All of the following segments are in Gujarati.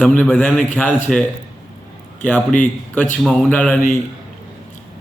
તમને બધાને ખ્યાલ છે કે આપણી કચ્છમાં ઉનાળાની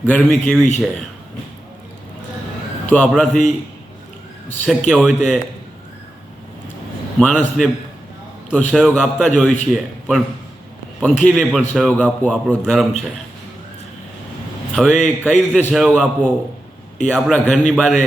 ગરમી કેવી છે? તો આપણાથી શક્ય હોય તે માણસને તો સહયોગ આપતા જ હોઈએ છીએ, પણ પંખીને પણ સહયોગ આપવો આપણો ધર્મ છે. હવે કઈ રીતે સહયોગ આપવો એ આપણા ઘરની બારે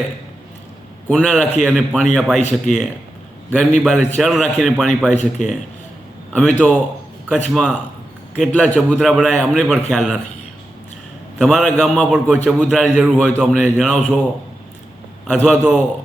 કુંડા રાખી અને પાણી અપાઈ શકીએ, ઘરની બારે ચણ રાખીને પાણી પાઈ શકીએ અમે તો કચ્છમાં કેટલા ચબૂતરા બનાવ્યા અમને પણ ખ્યાલ નથી. તમારા ગામમાં પણ કોઈ ચબૂતરાની જરૂર હોય તો અમને જણાવશો. અથવા તો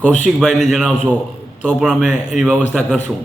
કૌશિકભાઈને જણાવશો, તો પણ અમે એની વ્યવસ્થા કરશું.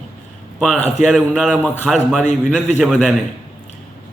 પણ અત્યારે ઉનાળામાં ખાસ મારી વિનંતી છે બધાને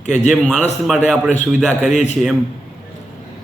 કે જેમ માણસ માટે આપણે સુવિધા કરીએ છીએ, એમ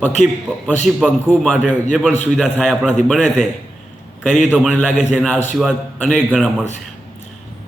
પક્ષી પશી પંખુ માટે જે પણ સુવિધા થાય આપણાથી બને તે, કરીએ તો મને લાગે છે એના આશીર્વાદ અનેક ગણા મળશે.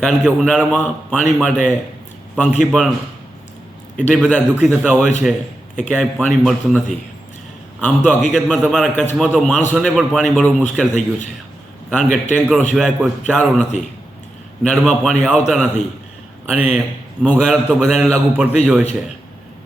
કારણ કે ઉનાળામાં પાણી માટે પંખી પણ એટલી બધા દુઃખી થતા હોય છે કે ક્યાંય પાણી મળતું નથી. આમ તો હકીકતમાં તમારા કચ્છમાં તો માણસોને પણ પાણી મળવું મુશ્કેલ થઈ ગયું છે. કારણ કે ટેન્કરો સિવાય કોઈ ચારો નથી. નળમાં પાણી આવતા નથી. અને મોંઘારત તો બધાને લાગુ પડતી જ હોય છે.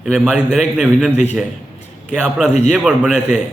એટલે મારી દરેકને વિનંતી છે કે આપણાથી જે પણ બને તે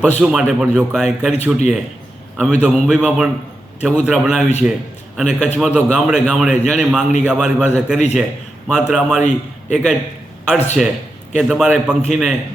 પશુ માટે પણ જો કાંઈ કરી છૂટીએ. અમે તો મુંબઈમાં પણ ચબૂતરા બનાવી છે. અને કચ્છમાં તો ગામડે ગામડે જેણે માંગણી અમારી પાસે કરી છે, માત્ર અમારી એક જ અર્થ છે કે તમારે પંખીને,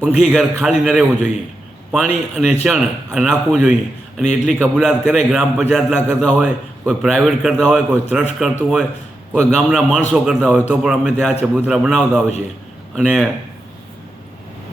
પંખી ઘર ખાલી ન રહેવું જોઈએ. પાણી અને ચણ આ નાખવું જોઈએ. અને એટલી કબૂલાત કરે, ગ્રામ પંચાયતના કરતા હોય, કોઈ પ્રાઇવેટ કરતા હોય, કોઈ ટ્રસ્ટ કરતું હોય, કોઈ ગામના માણસો કરતા હોય, તો પણ અમે ત્યાં ચબૂતરા બનાવતા હોય છે અને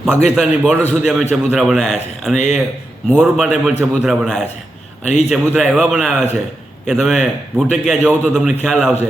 પાકિસ્તાનની બોર્ડર સુધી અમે ચબૂતરા બનાવ્યા છે. અને એ મોર માટે પણ ચબૂતરા બનાવ્યા છે. અને એ ચબૂતરા એવા બનાવ્યા છે કે તમે ભૂટકિયા જાઓ તો તમને ખ્યાલ આવશે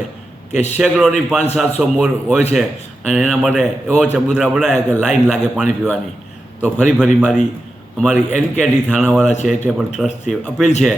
કે સેંકડોની પાંચ સાતસો મોર હોય છે અને એના માટે એવો ચબૂતરા બનાવ્યા કે લાઈન લાગે પાણી પીવાની. તો ફરી ફરી મારી, અમારી એનકેડી થાણાવાળા છે તે પણ ટ્રસ્ટથી અપીલ છે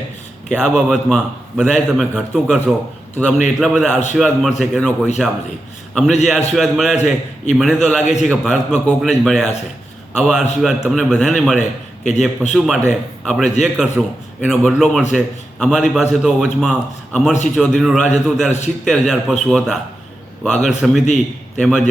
કે આ બાબતમાં બધાએ તમે ઘટતું કરશો તો તમને એટલા બધા આશીર્વાદ મળશે કે એનો કોઈ હિસાબ નથી. અમને જે આશીર્વાદ મળ્યા છે એ મને તો લાગે છે કે ભારતમાં કોકને જ મળ્યા છે આવા આશીર્વાદ તમને બધાને મળે કે જે પશુ માટે આપણે જે કરશું, એનો બદલો મળશે. અમારી પાસે તો વચમાં અમરસિંહ ચૌધરીનું રાજ હતું, ત્યારે સિત્તેર હજાર પશુ હતા. વાગડ સમિતિ તેમજ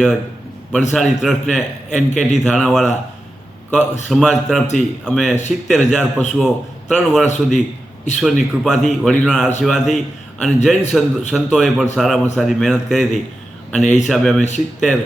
વણસાલી ટ્રસ્ટને એનકેટી થાણાવાળા સમાજ તરફથી અમે સિત્તેર હજાર પશુઓ ત્રણ વર્ષ સુધી ઈશ્વરની કૃપાથી, વડીલોના આશીર્વાદથી અને જૈન સંત, સંતોએ પણ સારામાં સારી મહેનત કરી હતી. અને એ હિસાબે અમે સિત્તેર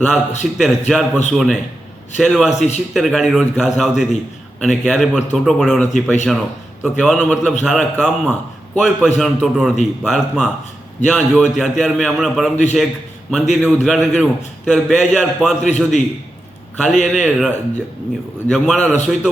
લાખ, સિત્તેર હજાર પશુઓને સેલવાસી સિત્તેર ગાડી રોજ ઘાસ આવતી હતી અને ક્યારે પણ તોટો પડ્યો નથી પૈસાનો. તો કહેવાનો મતલબ સારા કામમાં કોઈ પૈસાનો તોટો નથી. ભારતમાં જ્યાં જોયો ત્યાં. અત્યારે મેં હમણાં પરમ દિવસે એક મંદિરનું ઉદ્ઘાટન કર્યું. ત્યારે બે હજાર પાંત્રીસ સુધી ખાલી એને જમવાના રસોઈ તો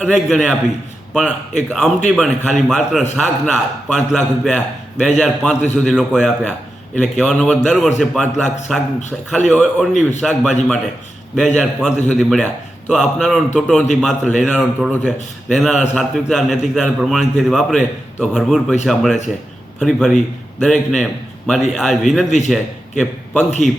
અનેક ગણે આપી. પણ એક આમટી બને, ખાલી માત્ર શાકના પાંચ લાખ રૂપિયા બે હજાર પાંત્રીસ સુધી લોકોએ આપ્યા. એટલે કહેવાનો દર વર્ષે પાંચ લાખ શાક, ખાલી ઓનલી શાકભાજી માટે. બે હજાર પાંત્રીસ સુધી મળ્યા. તો આપનારો તોટો નથી માત્ર લેનારો તોટો છે. લેનારા સાત્વિકતા નૈતિકતા અને પ્રમાણિકતાથી વાપરે તો ભરપૂર પૈસા મળે છે. ફરી ફરી દરેકને મારી આ વિનંતી છે કે પંખી,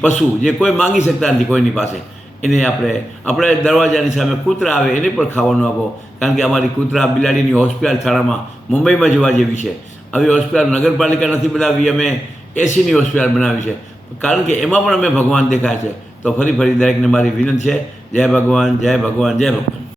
પશુ જે કોઈ માંગી શકતા નથી કોઈની પાસે, એને આપણે આપણે દરવાજાની સામે કૂતરા આવે એને પણ ખાવાનું આપો. કારણ કે અમારી કૂતરા બિલાડીની હોસ્પિટલ શાળામાં મુંબઈમાં જોવા જેવી છે. આવી હોસ્પિટલ નગરપાલિકા નથી બનાવી, અમે એસીની હોસ્પિટલ બનાવી છે. કારણ કે એમાં પણ અમે ભગવાન દેખાય છે. તો ફરી ફરી દરેકને મારી વિનંતી છે. જય ભગવાન જય ભગવાન જય ભગવાન.